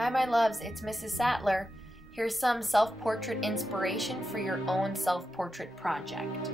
Hi, my loves, it's Mrs. Sattler. Here's some self portrait inspiration for your own self portrait project.